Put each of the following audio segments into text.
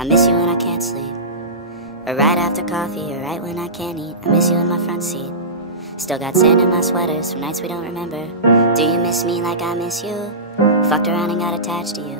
I miss you when I can't sleep. Or right after coffee, or right when I can't eat. I miss you in my front seat. Still got sand in my sweaters from nights we don't remember. Do you miss me like I miss you? Fucked around and got attached to you.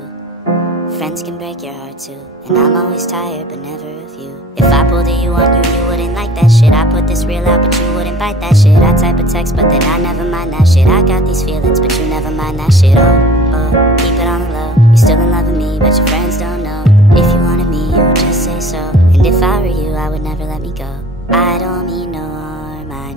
Friends can break your heart too. And I'm always tired, but never of you. If I pulled a you on you, you wouldn't like that shit. I put this real out, but you wouldn't bite that shit. I type a text, but then I never mind that shit. I got these feelings, but you never mind that shit. Oh, oh, keep it on the low. You're still in love with me, but your friends don't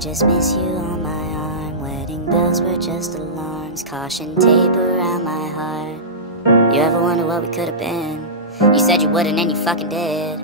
just miss you on my arm. Wedding bells were just alarms, caution tape around my heart. You ever wonder what we could have been? You said you wouldn't, and you fucking did.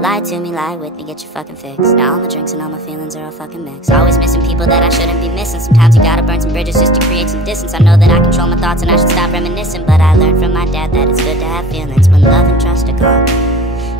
Lie to me, lie with me, get your fucking fix. Now all my drinks and all my feelings are all fucking mixed. Always missing people that I shouldn't be missing. Sometimes you gotta burn some bridges just to create some distance. I know that I control my thoughts and I should stop reminiscing. But I learned from my dad that it's good to have feelings when love and trust are gone.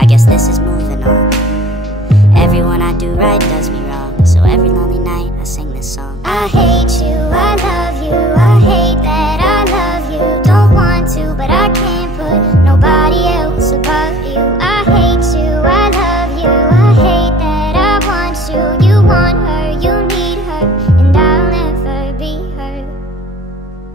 I guess this is moving on. This song. I hate you,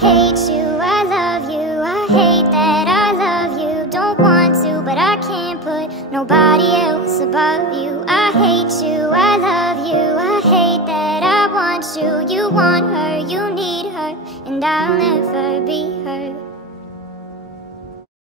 hate you, I love you, I hate that I love you. Don't want to, but I can't put nobody else above you. I hate you, I love you, I hate that I want you. You want her, you need her, and I'll never.